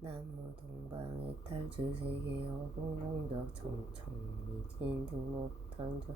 나무 동방의 탈주 세계 어공공덕 정청 미진 등목 당조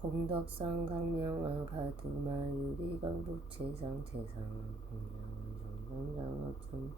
공덕상 강명아 가두마 유리강 북채상 채상 공양 정강장 어쩜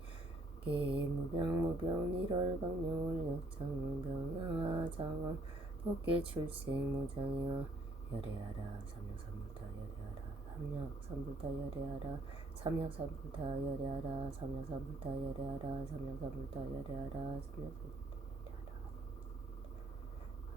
계 무병 무병 일월 강명을 역장 병아 장원 법계 출생 무장이여 열애하라 삼육삼불다 열애하라 삼육삼불다 열애하라 삼육삼불다 열애하라. 삼육삼불다 열애하라. 삼육삼불다 열애하라. 삼육삼불다 열애하라.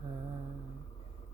아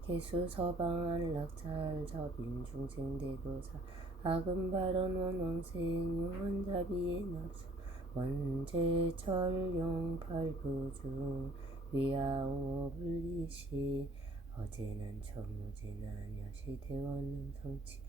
개수 서방 안락잘 접인 중생 대도사. 악은 발언 원원생 유언자비의 납수. 원제 철용 팔부중. 위아오 불리시. 어제는 천무제난 여시 대원능 성치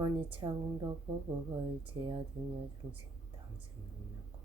원이차 공덕 보고걸 제하등 여 중생 당생 능력고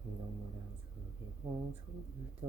동동무랑수 개공 송불도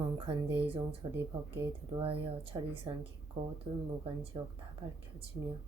원컨대 이종철이 법계에 들어와여 철이산 깊고 어두운 무간지옥 다 밝혀지며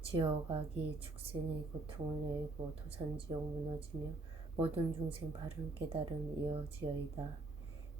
지옥 악이 축생의 고통을 열고 도산지옥 무너지며 모든 중생 바른 깨달음 이어지어이다.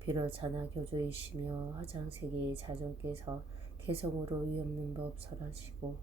비로 자나교조이시며 화장세계의 자존께서 개성으로 위없는 법 설하시고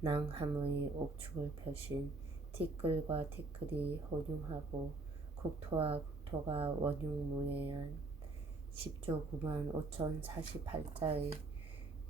낭함의 옥축을 펴신 티끌과 티끌이 혼용하고 국토와 국토가 원흉무해한 10조 9만 5천 48자의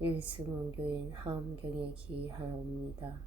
일승원교인 하엄경에 기하옵니다.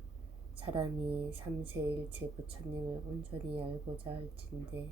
사람이 삼세일체 부처님을 온전히 알고자 할진대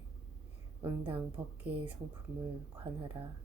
응당 법계의 성품을 관하라.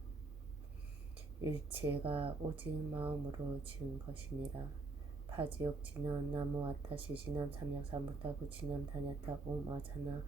일체가 오직 마음으로 지은 것이니라. 파지옥지는 나무와타 시시남 삼약삼부타구 지남 다냐타 오마자나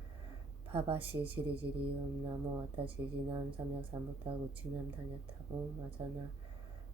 파바시 지리지리음 나무 와타시 지남 삼약삼부타 구치남 다냐타 오 마자나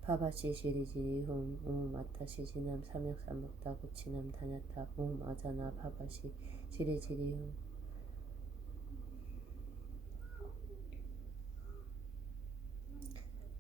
파바시 지리지리음 음 와타시 지남 삼약삼부타 구치남 다냐타 오마자나 파바시 지리지리음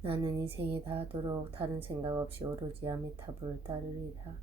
나는 이 생에 다하도록 다른 생각 없이 오로지 아미타불을 따르리다.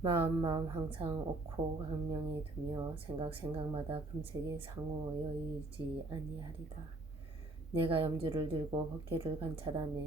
마음 마음 항상 옳고 강명히 두며 생각 생각마다 금세게 상호 여의지 아니하리다. 내가 염주를 들고 법계를 관찰하며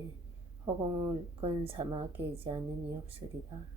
허공을 끈 삼아 깨지 않음이 없으리다.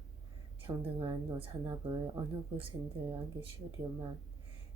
평등한 노산합을 어느 곳엔들 안 계시오려만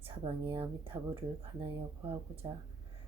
서방의 아미타불을 관하여 구하고자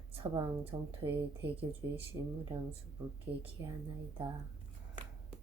서방 정토의 대교주이신 무량수불께 기하나이다.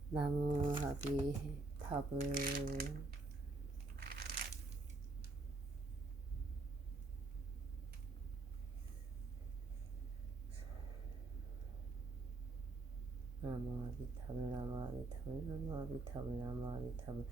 나무합이 답을 나무아비 나무아비탑을 나무아비탑을 나무아비타불 나무아비타불 나무아비타불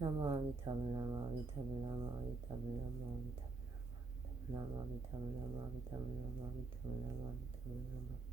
나무아비타불 나무아비타불 나무아비타불 나무아비타불 나무아비타불 나무아비타불 나무아비타불 나무아비타불 나무아비타불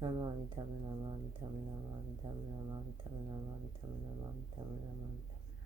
Ama vitamin, ama vitamin, ama vitamin, ama vitamin, ama vitamin, ama vitamin, ama vitamin.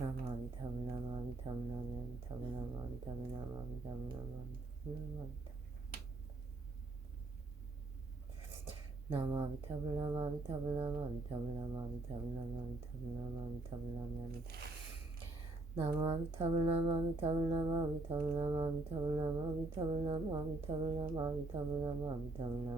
Ama vitamin, ama vitamin, ama vitamin, ama vitamin, ama vitamin, ama vitamin, ama vitamin. Nama vitamin, ama vitamin, ama vitamin, ama vitamin, ama vitamin, ama vitamin, ama vitamin. 나무아비타불 나무아비타불 나무아비타불 나무아비타불 나무아비타불 나무아비타불 나무아비타불 나무아비타불 나무아비타불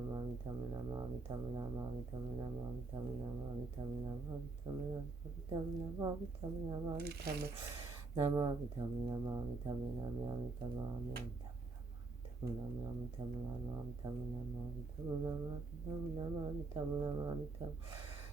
아미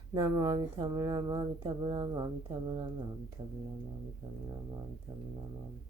타불 아미타불 아미타불 아미타불 아미타불 아미타불 나무 아미타불 나무 아미타불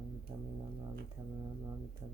나무 아미타불 나무 아미타불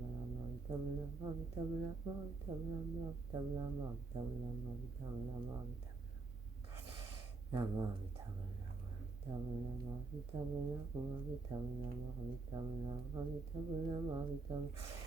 나무 아미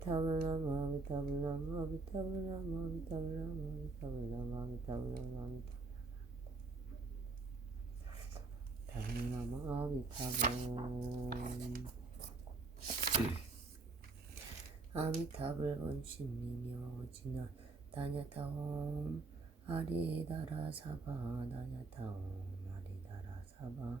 아미타불 원신이며 지나 다냐타옴 아리다라 사바 다냐타옴 아리다라 사바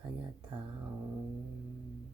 다냐타옴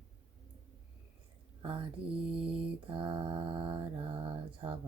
아리다라 자바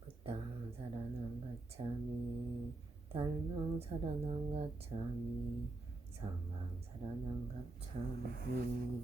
부땅 살아난 가참이 달망 살아난 가참이 상망 살아난 가참이.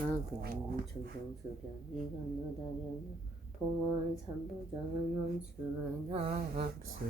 아고 천성 수련이 건너다려나 봉원 삼부전 납수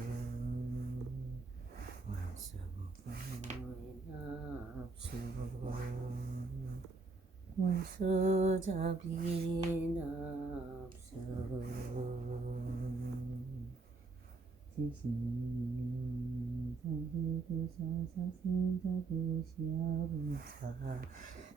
지신자비사사신자비시아부사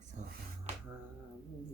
서하무니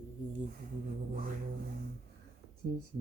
지신낙세기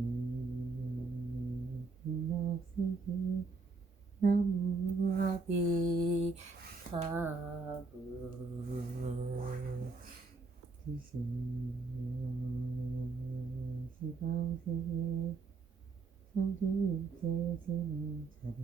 나무아비 타부 지신 시방세계 성주일제지는 자리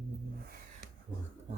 돌아와야죠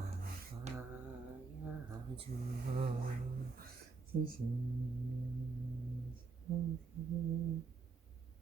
지신 시방세계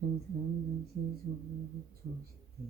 항상 당신 손을 조식대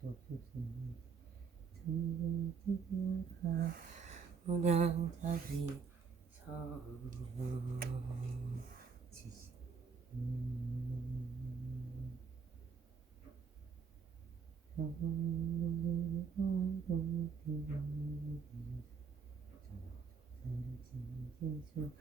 높여주니 전쟁 드디어가 무량자기 성령 지시 성공을 활동 비용이 되어서 정사를 지는 예수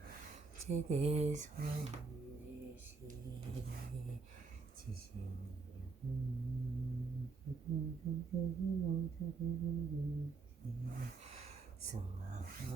제대성 나의 지심 성격이 멈춰가는 스마하야죠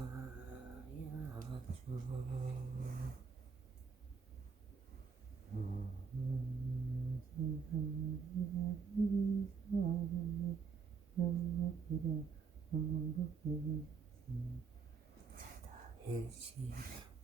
자다의 시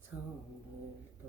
성불도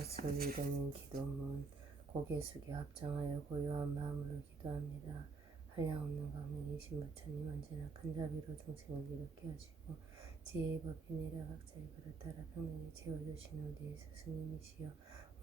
모든 것을 이루는 기도문 고개 숙여 합장하여 고요한 마음으로 기도합니다. 한량없는 광명이 신 부처님 언제나 큰 자비로众생을 이롭게 하시고 지혜의 법이 내려 각자의 그릇 따라 평등히 채워주신 우리 스승님이시여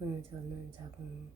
오늘 저는 작은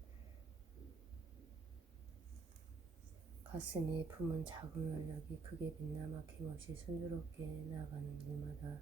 가슴이 품은 작은 원력이 크게 빛나 막힘없이 순조롭게 나가는 일마다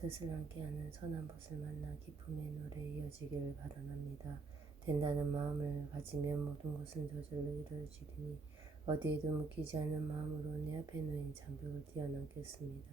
뜻을 함께하는 선한 것을 만나 기쁨의 노래 이어지기를 바라납니다. 된다는 마음을 가지면 모든 것은 저절로 이루어지리니 어디에도 묶이지 않는 마음으로 내 앞에 놓인 장벽을 뛰어넘겠습니다.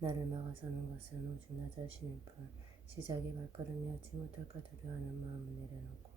나를 막아서는 것은 오직 나 자신일 뿐 시작의 발걸음이 얻지 못할까 두려워하는 마음을 내려놓고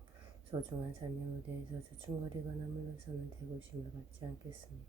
소중한 삶의 무대에서 주춤거리거나 물러서는 대고심을 갖지 않겠습니다.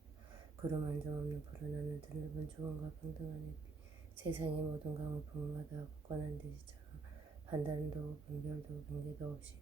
구름 한 점 없는 푸른 하늘 드넓은 조언과 평등한 햇빛 세상의 모든 강을 품마다 굳건한 대지처럼 반달도 없은 별도 없은 개도 없이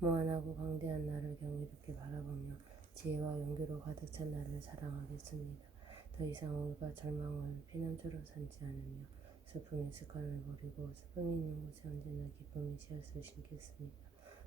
무한하고 광대한 나를 경이롭게 바라보며 지혜와 용기로 가득 찬 나를 사랑하겠습니다. 더 이상 우울과 절망을 피난처로 삼지 않으며 슬픔의 습관을 버리고 슬픔이 있는 곳에 언제나 기쁨의 씨앗을 심겠습니다.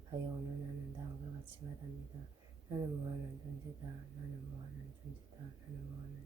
하여 오늘 나는 다음과 같이 말합니다. 나는 무한한 존재다. 나는 무한한 존재다. 나는 무한한.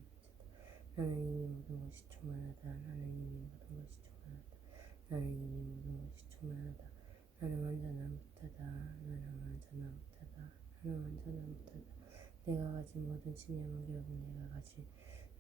나는 이미 모든 것이 충만하다. 나는 이미 모든 것이 충만하다. 나는 이미 모든 것이 충만하다. 나는 완전한 부타다. 나는 완전한 부타다. 나는 완전한 부타다. 내가 가진 모든 신념은 결국 내가 가진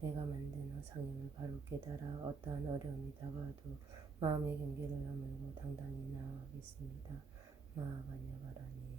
내가 만든 허상임을 바로 깨달아 어떠한 어려움이 다가와도 마음의 경계를 허물고 당당히 나아가겠습니다. 마하바냐바라니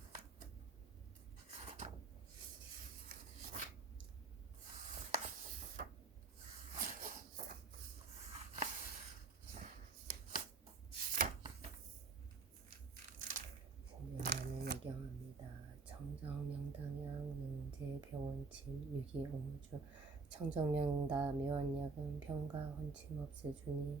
생명하는 예경합니다. 청정명당양 영재 병원침 유기 옹주 청정명다 묘한약은 병가 혼침 없애주니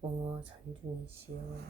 옹어 전중이시여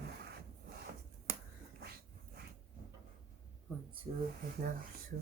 원수 배납수.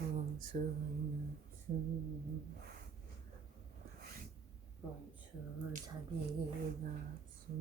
원수 배납수. 원수 자비납수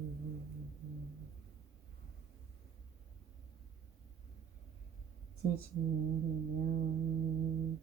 지신명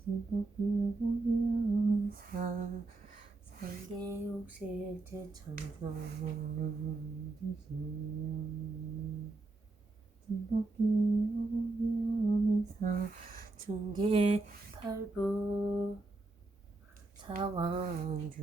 지복기오고명사 상계욕실제 천종 지신명 지복기오고명사 중계 팔부 사왕중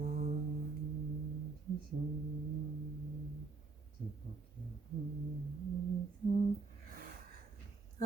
지신명 지복기오고명사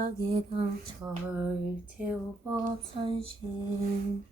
악의강철 제오법 선신.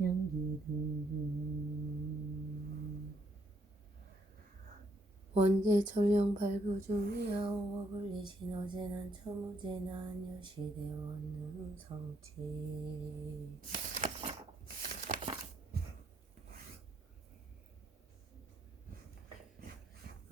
연기등 원제 전령 발부 중이야오 불리신 어제난 처무제난 여시대원 성치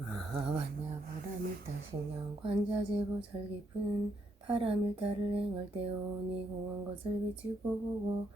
아하반야 바람을 따신양 관자제보 설깊은 바람을 따를 행할 때오니 공한 것을 비추고 보고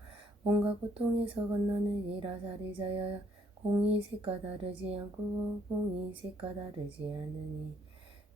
온갖 고통에서 건너는 이라사리 자야 공이 색과 다르지 않고 공이 색과 다르지 않으니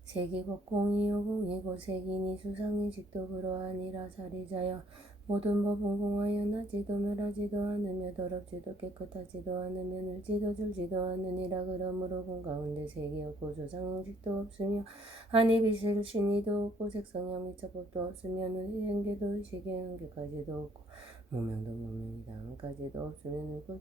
색이 곧 공이요 공이 곧 색이니 수상의 직도 그러하니라 사리자여 모든 법은 공하여 나지도 멸하지도 않으며 더럽지도 깨끗하지도 않으며 늘지도 줄지도 않으니라. 그러므로 공 가운데 색이 없고 조상형식도 없으며 아니 빛을 신이도 없고 색성형 미처법도 없으며 눈의 한계도 의식의 한계까지도 없고 무명도 무명이다 한까지도 없으며 늙고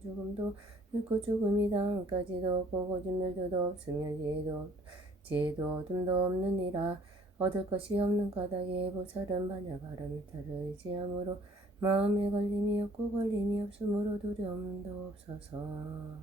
죽음도 늙고 죽음이다 한까지도 없고 거짓말도 없으며 지혜도 지혜도 어둠도 없느니라 얻을 것이 없는 까닭에 보살은 만약 바람을 따르 의지함으로 마음에 걸림이 없고 걸림이 없으므로 두려움도 없어서.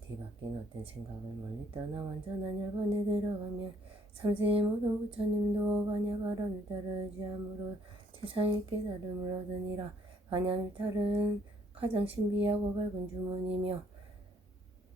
뒤바뀐 어떤 생각을 멀리 떠나 완전한 열반에 들어가면 삼세의 모든 부처님도 반야 바람을 따르 의지함으로 세상의 깨달음을 얻으니라. 반야밀탈은 가장 신비하고 밝은 주문이며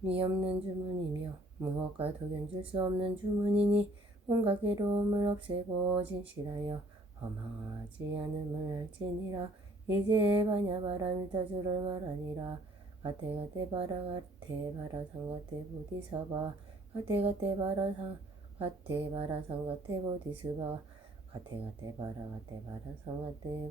미 없는 주문이며 무엇과 도견줄 수 없는 주문이니 온갖 괴로움을 없애고 진실하여 허망하지 않음을 알지니라. 이제 반야 바람이 타주를 말하니라. 가테 가테 바라 가테 바라 상가테 보디사바. 가테 가테 바라 상 가테 바라 상가테 보디스바. 가테 가테 바라 가테 바라 상가테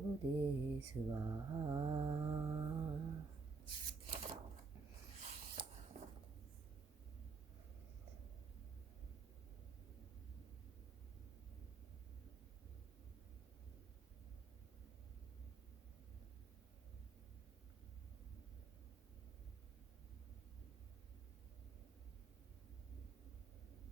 보디스바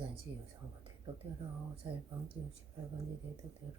산지 여성부 대덕대로 살방지 68번지 대덕대로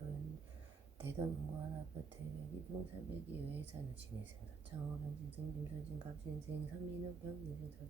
대덕연구원 아파트 이동사백이 외사는 신의 생사창 오른진생 김서진 갑신생 삼인호 병리진서지.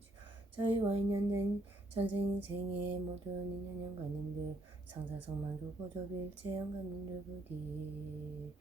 저희와 인연된 전생생의 모든 인연연가님들 상사성만 두 고조일체 연가님들 부디.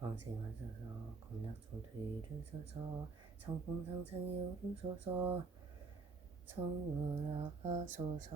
왕생하소서 공락종토에 이르소서 성풍상상에 오르소서 성을아가소서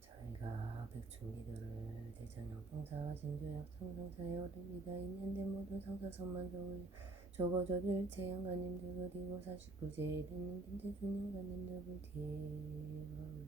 저희가 백충기들을 대전형 봉사와 진조약 성상사에 오릅니다. 있는데 모든 상사성만종을 조거조일체 연가님들 그리고 49제 이르는 김대중 연가님들 부디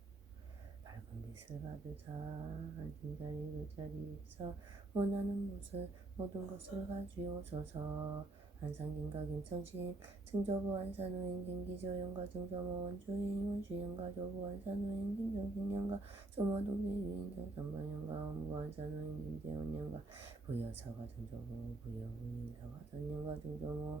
밝은 빛을 받으사 앉은 자리 그 자리에서 원하는 모습 모든 것을 가지오소서. 안상김과 김성신 승조부 안산후행 김기조연과 정조모 원 주인 원주연과 조부 안산후행 김정신연과 조모동대 유인정 전방연과 원부 안산후행 김재원연과 부여사과 정조부 부여부인사과 전연과 정조모.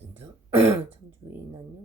등등 천주인 난영원연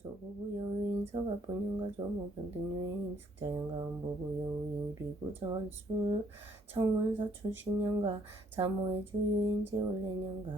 가 조부부 여우인 서가본연가 조모병 등 유인 숙자연가 원부부 여우인 비구 정원수 청문서 출신연가 자모의 주유인 제올레연가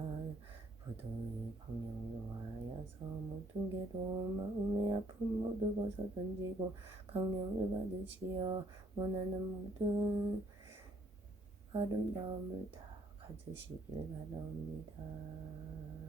부도의 광명로하여서 모든 괴로움 마음의 아픔 모두 벗어 던지고 강령을 받으시어 원하는 모든 아름다움을 다 가지시길 바라옵니다.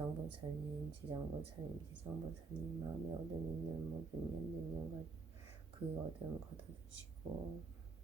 지장보살님, 지장보살님, 지장보살님 마음에 얻음 있는 모든 연등령과 그 얻음 걷어주시고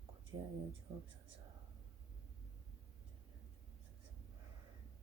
구제하여 주옵소서.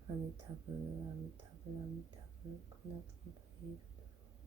아미타불, 아미타불, 아미타불, 큰악성도에 이르도록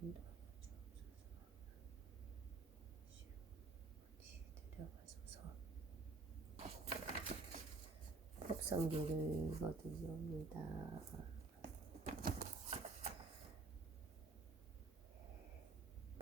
인도하여 주옵소서. 법성기를 거두옵니다.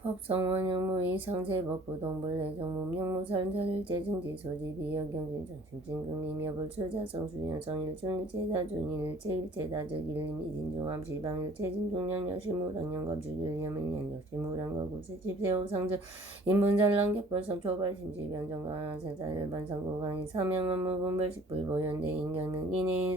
법성원유무의 상세법부동불내정무명무설설제증지 소지비여경진정신진금님여불출자성 수연성 일중일제다중일 일체 일체다적일림 이진중암지방일체진중량여시무랑영겁주길염일년 역시무랑거구세집세호상즉 인문전랑객벌성 초발심지변정강 생사일반상고강이 사명업무분별식불보현대 인경능 인해인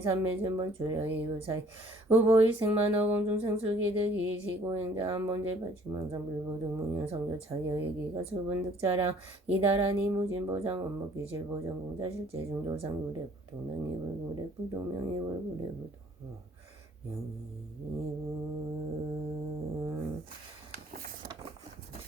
삼매준본주여의우사이 후보의 생만어공중생수기득이 시고행자 한번제 발칙망상불보등 문연성교차여의기가 수분득자량 이다라니 무진보장 업무 기실보정 공자 실제 중도상 구례부동명 이불구례부동명 이불구례부동 명 이불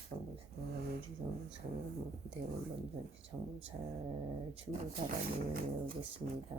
정부생활 지정부살 대원번전 지정부살 출부사람을 외우겠습니다.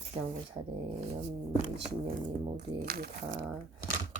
지정부살의 연신년이 모두에게 다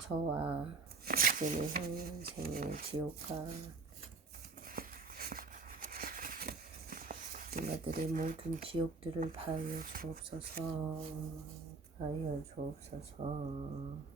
저와 이제는 현생의 지옥과 인가들의 모든 지옥들을 바하여 주옵소서. 바하여 주옵소서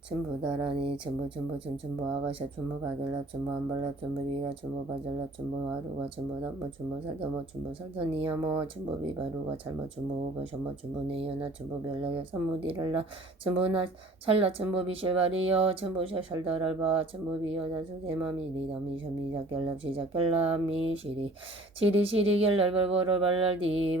전부다라니 전부 전부 전전부 아가샤 전부 바들라 전부 안발라 전부 비라 전부 바들라 전부 하루가 전부 남부 전부 살다모 전부 살다니야모 전부 비바루가 잘못 전부 오버 전부 전부 내연아 전부 별라야 선무디랄라 전부 나 찰라 전부 비실바리여 전부 샤샬다랄바 전부 비여자 수세마미 리다미 셔미자 결랍 시작 결랍 미 시리. 시리 시리 결랄벌벌 발랄디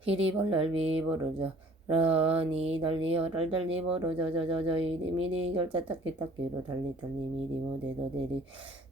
히리 벌랄비 버르자 러니 달리어 달달리 버로저저저저 이리 미리 결자 딱히 딱히로 달리 달리 미리 모대 더대리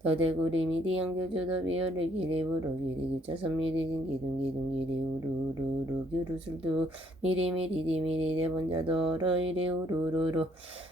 더대구리 미리 양교주 더비어리 기리 부로 기리 기차선 미리 진기둥 기둥 기리 우루루루 규루술두 미리 미리 디미리 대본자도 러이리 우루루루.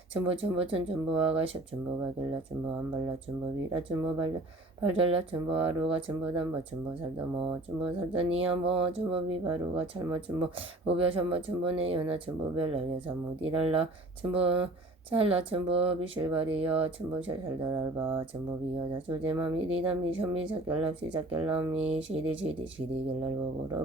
전부 전부 천 전부 아가샵 전부 바들라 전부 안발라 전부 비라 전부 발라 발절라 전부 하루가 전부 담바 전부 살다 뭐 전부 살다니야 뭐 전부 비바루가 찰마 전부 우벼 전부 전부 내연아 전부 별날려 전부 디랄라. 전부 찰라 전부 비실바리여 전부 샬샬달알바 전부 비여자 조제마 미 리담미 션미 작결랍시 작결람미 시리 시리 시리 결랄보보러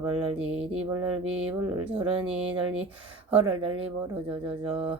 발랄디 디벌랄비 불룰 저러니 달리 허랄 달리 보러저저저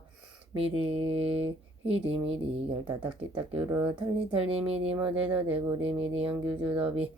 미리 히리 미리 결다 닦기 닦기로 달리 달리 미리 머대더 대구리 미리 영규주 더비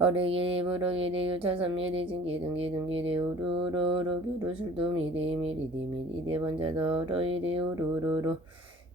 어레기리 부르기리 유차삼미리 진기 등기 등기리 우루루루 규루술도 미리 미리 디 미리디 번자도 러이리 우루루루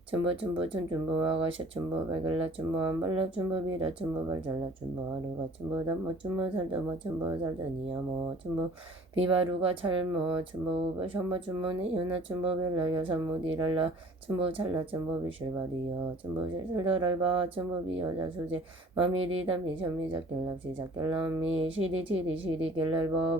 춘보 춘보 춘춘보 아가샤 춘보 발글라 춘보 안발라 춘보 비라 춘보 발잘라 춘보 아루가 춘보 담모 춘보 살다모 춘보 살다 니야모 춘보 비바루가 찰모 춘보 우바 셔모 춘보 네유나 춘보 벨라 여삼모 디랄라 춘보 찰라 춘보 비실바리여 춘보 실실더랄바 춘보 비여자 수제 마미리 담미 셔미 작결랍시 작결람미 시리 치리 시리 결랄버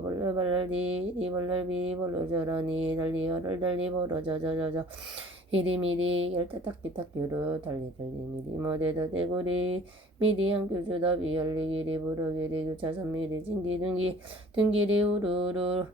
벌랄발랄디 이벌랄비 벌로저라니 달리어랄 달리 벌어저저저저 히리미리 열타탁기탁규로 달리달리 미리. 머대더 대고리. 미리 양 교주다 비열리기리 부르기리 교차선미리 진기등기. 등기리 우루루.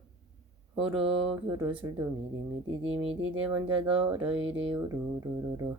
우루 교루술도 미리 미리 디미리 대번자더 러이리 우루루루루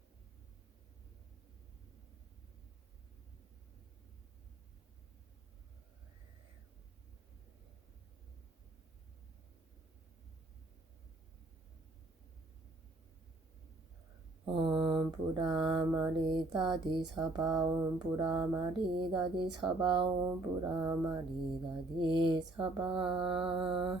옴 뿌라마리 다디 사바 옴 뿌라마리 다디 사바 옴 뿌라마리 다디 사바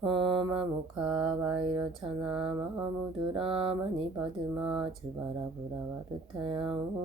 옴 아무카 바이로 차나 마무두라 마니 바드마 즈바라 부라바 드타양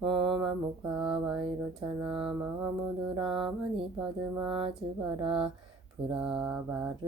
옴 아무카 바이로 차나 마무두라 마니 바드마 즈바라 부라바르타양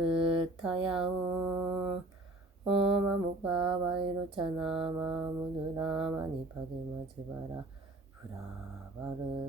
오 마 무카 바이로 차나 마무드라 마니 파드마 즈바라. 브라바르타양